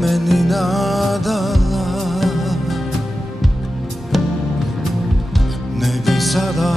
meni nadala. Ne bi sada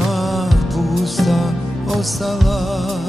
pusta ostala.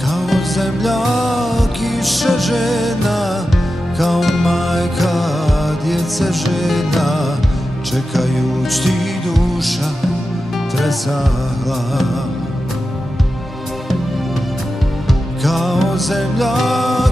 Kao zemlja kiše žena Kao majka djece žena Čekajuć ti duša tresala Kao zemlja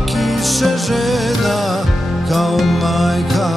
kiše žena Kao majka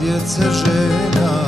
djece žena.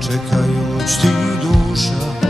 Čekajuć ti duša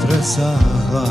tresala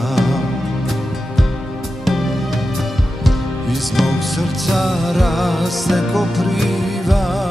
Iz mog srca raste kopriva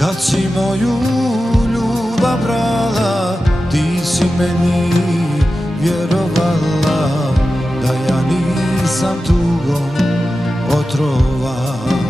Kad si moju ljubav brala Ti si meni vjerovala Da ja nisam tugom otrovan.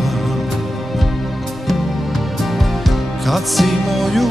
Kad si moju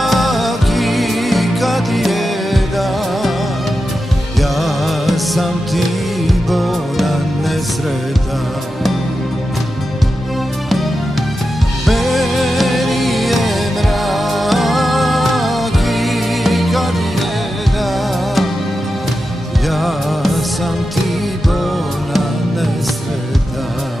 Ja sam ti bolan nesretan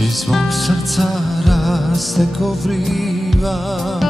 Iz mog srca raste kovriva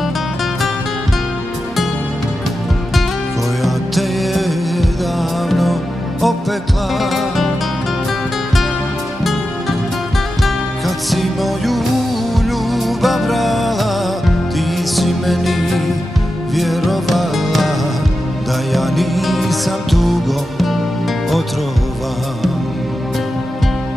otrovan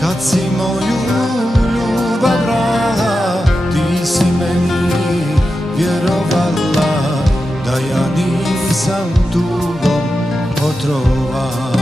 Kad si moju ljubav brala Ti si meni vjerovala Da ja nisam tugom otrovan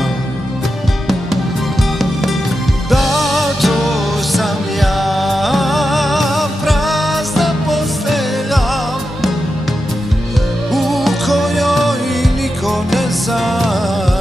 ne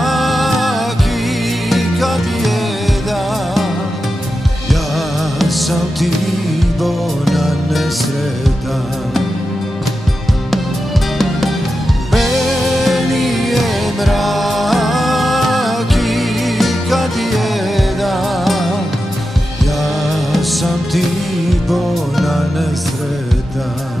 nesretan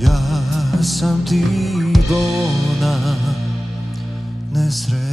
Ja sam ti bona nesretan